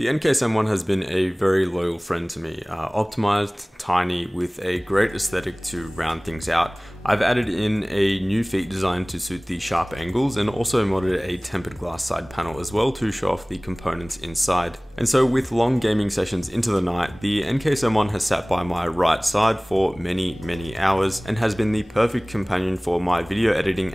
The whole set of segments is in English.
The NCase M1 has been a very loyal friend to me, uh, optimized, tiny, with a great aesthetic to round things out. I've added in a new feet design to suit the sharp angles and also modded a tempered glass side panel as well to show off the components inside. And so with long gaming sessions into the night, the NCase M1 has sat by my right side for many, many hours and has been the perfect companion for my video editing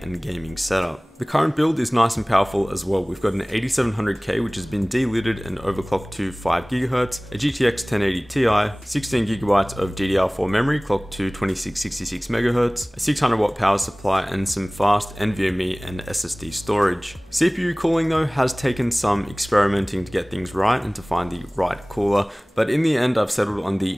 and gaming setup. The current build is nice and powerful as well. We've got an 8700K which has been delidded and overclocked to 5GHz, a GTX 1080 Ti, 16GB of DDR4 memory clocked to 2666 MHz, a 600 watt power supply and some fast NVMe and SSD storage. CPU cooling though has taken some experimenting to get things right and to find the right cooler, but in the end I've settled on the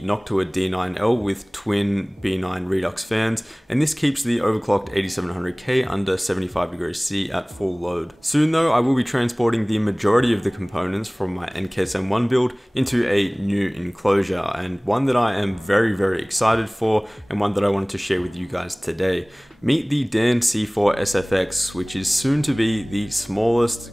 Noctua D9L with twin B9 Redux fans and this keeps the overclocked 8700K under 75 degrees C at full load. Soon though, I will be transporting the majority of the components from my NCase M1 build into a new enclosure and one that I am very, very excited for and one that I wanted to share with you guys today. Meet the Dan C4 SFX, which is soon to be the smallest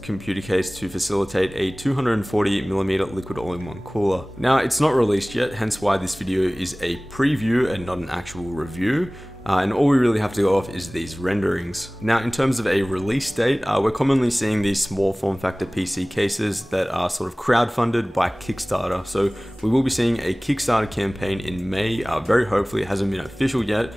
computer case to facilitate a 240mm liquid all-in-one cooler. Now, it's not released yet, hence why this video is a preview and not an actual review. Uh, and all we really have to go off is these renderings. Now in terms of a release date, uh, we're commonly seeing these small form factor PC cases that are sort of crowdfunded by Kickstarter. So we will be seeing a Kickstarter campaign in May. Uh, very hopefully it hasn't been official yet,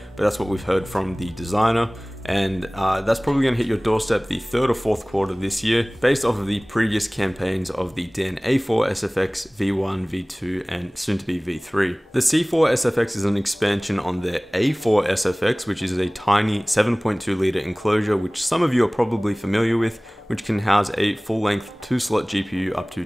but that's what we've heard from the designer and uh, that's probably going to hit your doorstep the third or fourth quarter this year based off of the previous campaigns of the Dan A4 SFX V1, V2 and soon to be V3. The C4 SFX is an expansion on the A4 SFX which is a tiny 7.2 litre enclosure which some of you are probably familiar with which can house a full length 2 slot GPU up to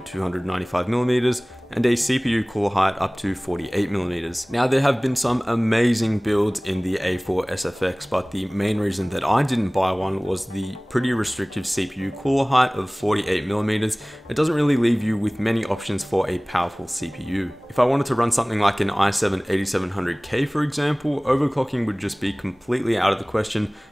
295mm and a CPU cooler height up to 48mm. Now there have been some amazing builds in the A4 SFX, but the main reason that I didn't buy one was the pretty restrictive CPU cooler height of 48mm. It doesn't really leave you with many options for a powerful CPU. If I wanted to run something like an i7 8700K for example, overclocking would just be completely out of the question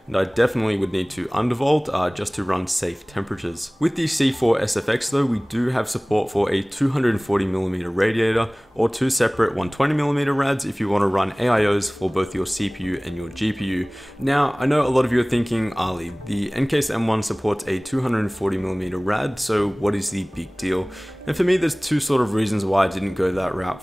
and I definitely would need to undervolt uh, just to run safe temperatures. With the C4 SFX though, we do have support for a 240mm radiator or two separate 120mm rads if you want to run AIOs for both your CPU and your GPU. Now, I know a lot of you are thinking, Ali, the NCase M1 supports a 240mm rad, so what is the big deal? And for me, there's two sort of reasons why I didn't go that route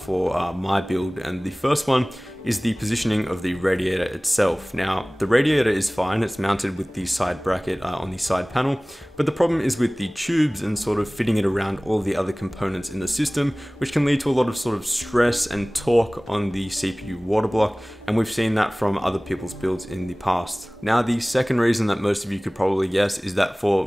for uh, my build. And the first one is the positioning of the radiator itself. Now, the radiator is fine, it's mounted with the side bracket uh, on the side panel, but the problem is with the tubes and sort of fitting it around all the other components in the system, which can lead to a lot of sort of stress and torque on the CPU water block, and we've seen that from other people's builds in the past. Now, the second reason that most of you could probably guess is that for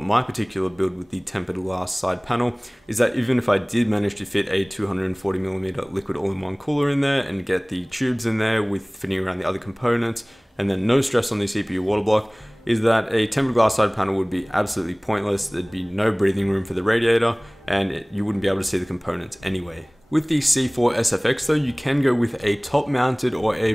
my particular build with the tempered glass side panel, is that even if I did manage to fit a 240mm liquid all-in-one cooler in there and get the tubes in there, there with fitting around the other components and then no stress on the CPU water block is that a tempered glass side panel would be absolutely pointless. There'd be no breathing room for the radiator and it, you wouldn't be able to see the components anyway. With the C4 SFX though, you can go with a top mounted or a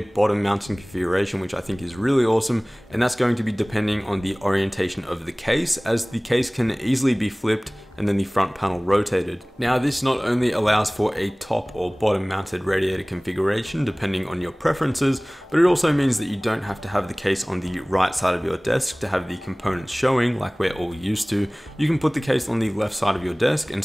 bottom mounted configuration, which I think is really awesome. And that's going to be depending on the orientation of the case, as the case can easily be flipped and then the front panel rotated. Now this not only allows for a top or bottom mounted radiator configuration depending on your preferences, but it also means that you don't have to have the case on the right side of your desk to have the components showing like we're all used to. You can put the case on the left side of your desk and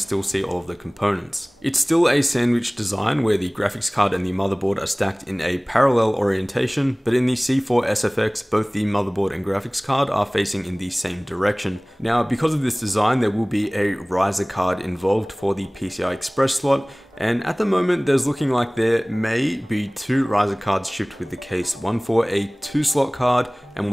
still see all of the components. It's still a sandwich design where the graphics card and the motherboard are stacked in a parallel orientation, but in the C4 SFX, both the motherboard and graphics card are facing in the same direction. Now, because of this design, there will be a riser card involved for the PCI Express slot, and at the moment, there's looking like there may be two riser cards shipped with the case, one for a two slot card and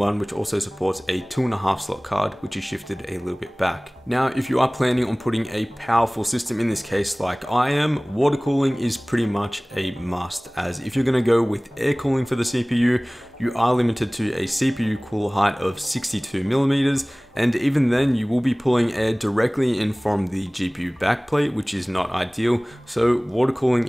one which also supports a two and a half slot card, which is shifted a little bit back. Now, if you are planning on putting a powerful system in this case like I am, water cooling is pretty much a must, as if you're gonna go with air cooling for the CPU, you are limited to a CPU cooler height of 62 millimeters, and even then you will be pulling air directly in from the GPU backplate, which is not ideal. So water cooling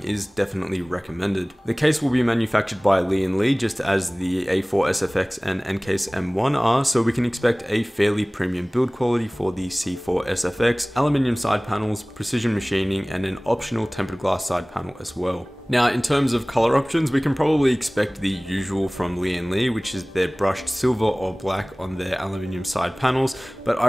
is definitely recommended. The case will be manufactured by Lian Li just as the A4 SFX and N-Case M1 are, so we can expect a fairly premium build quality for the C4 SFX, aluminium side panels, precision machining, and an optional tempered glass side panel as well. Now, in terms of color options, we can probably expect the usual from Lian Li, which is their brushed silver or black on their aluminium side panels, but I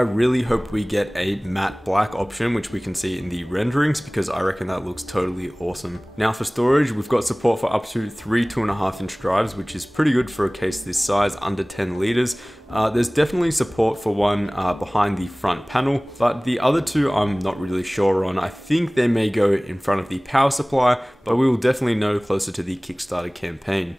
really hope we get a matte black option, which we can see in the renderings, because I reckon that looks totally awesome. Now for storage, we've got support for up to three two and a half inch drives, which is pretty good for a case this size, under 10 liters. Uh, there's definitely support for one uh, behind the front panel, but the other two I'm not really sure on. I think they may go in front of the power supply, but we will definitely know closer to the Kickstarter campaign.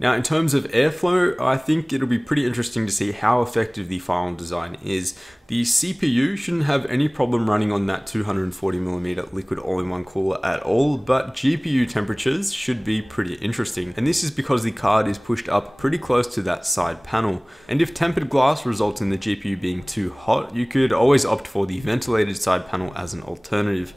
Now, in terms of airflow, I think it'll be pretty interesting to see how effective the final design is. The CPU shouldn't have any problem running on that 240mm liquid all-in-one cooler at all, but GPU temperatures should be pretty interesting. And this is because the card is pushed up pretty close to that side panel. And if tempered glass results in the GPU being too hot, you could always opt for the ventilated side panel as an alternative.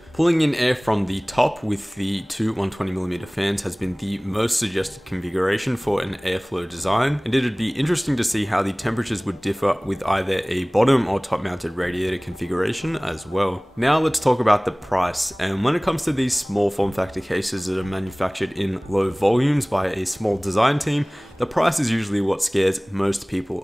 Pulling in air from the top with the two 120mm fans has been the most suggested configuration for an airflow design, and it'd be interesting to see how the temperatures would differ with either a bottom or top mounted radiator configuration as well. Now let's talk about the price, and when it comes to these small form factor cases that are manufactured in low volumes by a small design team, the price is usually what scares most people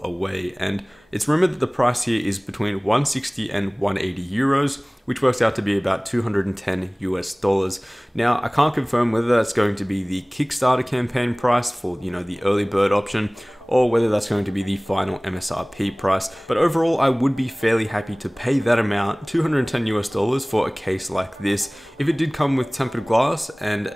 away, and it's rumored that the price here is between 160 and 180 euros, which works out to be about 210 US dollars. Now, I can't confirm whether that's going to be the Kickstarter campaign price for, you know, the early bird option or whether that's going to be the final MSRP price. But overall, I would be fairly happy to pay that amount, 210 US dollars for a case like this. If it did come with tempered glass and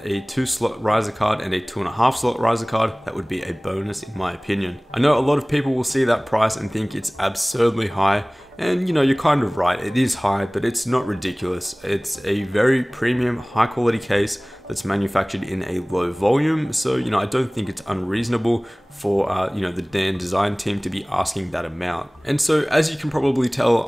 a two slot riser card and a two and a half slot riser card, that would be a bonus in my opinion. I know a lot of people will see that price and think it's absurdly high, and you know, you're kind of right, it is high, but it's not ridiculous. It's a very premium, high quality case that's manufactured in a low volume. So, you know, I don't think it's unreasonable for, uh, you know, the Dan design team to be asking that amount. And so, as you can probably tell,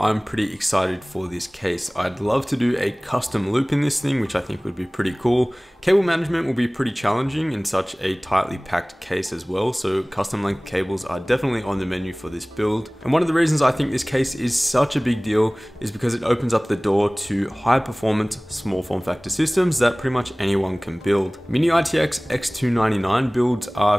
I'm pretty excited for this case. I'd love to do a custom loop in this thing, which I think would be pretty cool. Cable management will be pretty challenging in such a tightly packed case as well, so custom length cables are definitely on the menu for this build. And one of the reasons I think this case is such a big deal is because it opens up the door to high performance small form factor systems that pretty much anyone can build. Mini ITX X299 builds are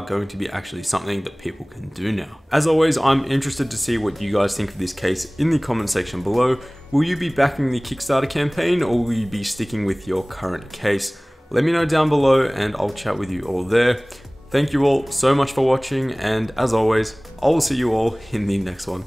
going to be actually something that people can do now. As always, I'm interested to see what you guys think of this case in the comment section below. Will you be backing the Kickstarter campaign or will you be sticking with your current case? Let me know down below and I'll chat with you all there. Thank you all so much for watching and as always, I will see you all in the next one.